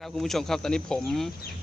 ครับคุณผู้ชมครับตอนนี้ผม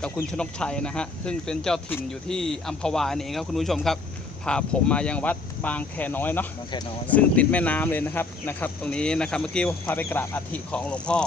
กับคุณชนกชัยนะฮะซึ่งเป็นเจ้าถิ่นอยู่ที่อัมพวานี่เองครับคุณผู้ชมครับพาผมมายังวัดบางแคน้อยเนาะน้องแค่น้อยซึ่งติดแม่น้ำเลยนะครับนะครับ ตรงนี้นะครับเมื่อกี้พาไปกราบอัฐิของหลวงพ่อ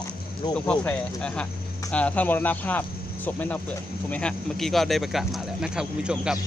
ลูกหลวงพ่อลูกแพรนะฮะอ่าท่านมรณภาพศพไม่เน่าเปื่อยถูกไหมฮะเมื่อกี้ก็ได้ไปกราบมาแล้วนะครับคุณผู้ชมครับ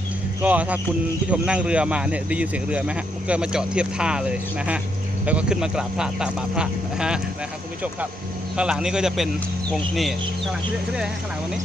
ก็ถ้าคุณผู้ชมนั่งเรือมาเนี่ยได้ยินเสียงเรือไหมฮะมันก็มาจอดเทียบท่าเลยนะฮะ แล้วก็ขึ้นมากราบพระตามบาพระนะฮะนะครับคุณผู้ชมครับ ข้างหลังนี่ก็จะเป็นวงนี่ข้างหลังเขาเรียกเขาเรียกอะไรฮะข้างหลังตรงนี้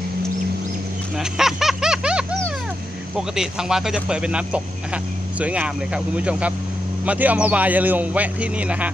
นะปกติทางวัดก็จะเปิดเป็นน้ำตกนะฮะสวยงามเลยครับคุณผู้ชมครับ มาเที่ยวอัมพวาอย่าลืมแวะที่นี่นะฮะ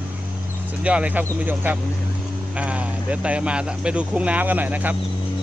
สุดยอดเลยครับคุณผู้ชมครับอ่าเดี๋ยวเตยมาไปดูคุ้งน้ำกันหน่อยนะครับ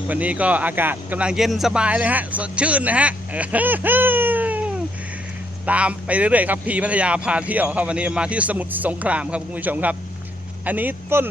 วันนี้ก็อากาศกำลังเย็นสบายเลยฮะสดชื่นนะฮะ ตามไปเรื่อยๆครับพีพัทยาพาเที่ยวครับวันนี้มาที่สมุทรสงครามครับคุณผู้ชมครับ อันนี้ต้น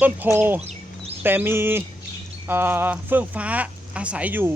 ต้นโพแต่มีเฟื่องฟ้าอาศัยอยู่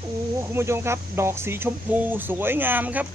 โอ้คุณผู้ชมครับ ดอกสีชมพูสวยงามครับ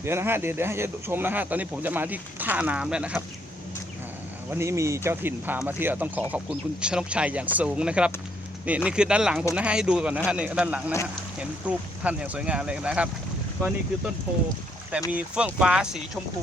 เดี๋ยวนะฮะเดี๋ยวเดี๋ยวให้ชมนะฮะตอนนี้ผมจะมาที่ท่าน้ำแล้วนะครับวันนี้มีเจ้าถิ่นพามาเที่ยวต้องขอขอบคุณคุณชนกชัยอย่างสูงนะครับนี่นี่คือด้านหลังผมนะฮะให้ดูก่อนนะฮะนี่ด้านหลังนะฮะเห็นรูปท่านอย่างสวยงามเลยนะครับ ก็นี่คือต้นโพแต่มีเฟื่องฟ้าสีชมพู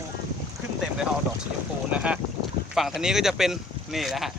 ขึ้นเต็มเลยเอาดอกสีชมพูนะฮะฝั่งทางนี้ก็จะเป็นนี่นะฮะ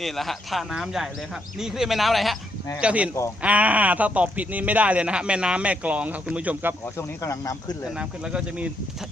นี่แหละฮะท่าน้ำใหญ่เลยครับ นี่คือแม่น้ำอะไรฮะแม่เจ้าถิ่นกองอ่า ถ้าตอบผิดนี่ไม่ได้เลยนะฮะแม่น้ำแม่กลองครับคุณผู้ชมครับอ๋อช่วงนี้กำลังน้ำขึ้นเลยน้ำขึ้นแล้วก็จะมี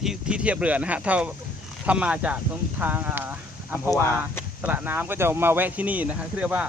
ที่ที่เทียบเรือนะฮะถ้าถ้ามาจากตรงทางอ่าอัมพวาตลาดน้ำก็จะมาแวะที่นี่นะฮะเรียกว่า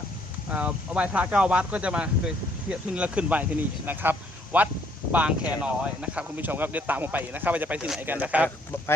เอ่อไหว้พระเก้าวัดก็จะมาเคยเทียบที่นี่แล้วขึ้นไหว้ที่นี่นะครับ วัดบางแคน้อยนะครับคุณผู้ชมครับเดี๋ยวตามผมไปอีกนะครับว่าจะไปที่ไหนกันนะครับ ไป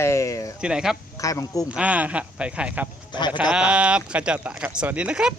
ที่ไหนครับค่ายบางกุ้งครับอ่าฮะไปค่ายครับไปค่ายแล้วพระครเจ้าตากับข้าเจ้าตากครับ สวัสดีนะครับ